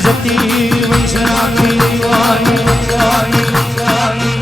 સતી વૈષ્ણવી વાણી વાણી વાણી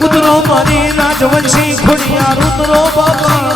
ઉતરો મારી રાજવંશી ખોડિયાર ઉતરો બાબા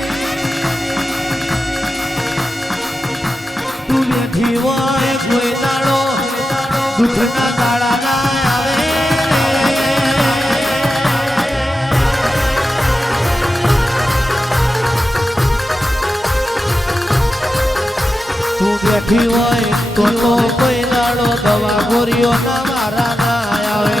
બેઠી હોય તો તો કોઈ દાડો દવા ગોરીઓ ના મારા ના આવે.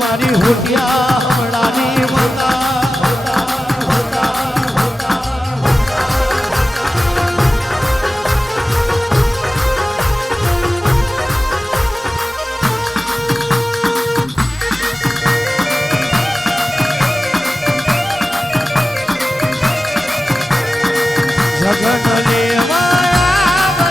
મારી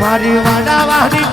મારી વાડા વાડી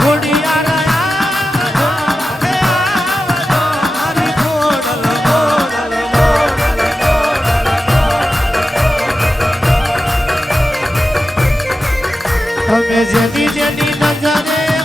તમે જેની જેની નજરે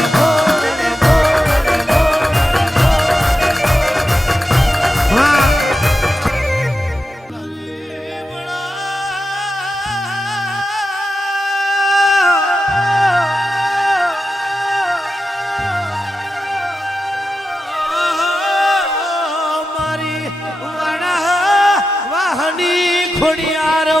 ખોડિયારો.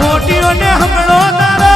હોટીઓને હમણો તારો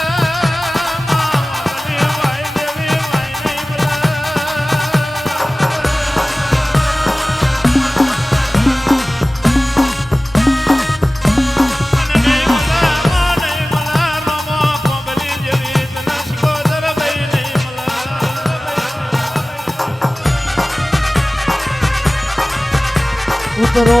ઉતરો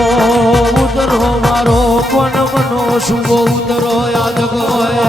ઉતરો મારો કોણ મનો શુભો ઉતરો યાદ ગોય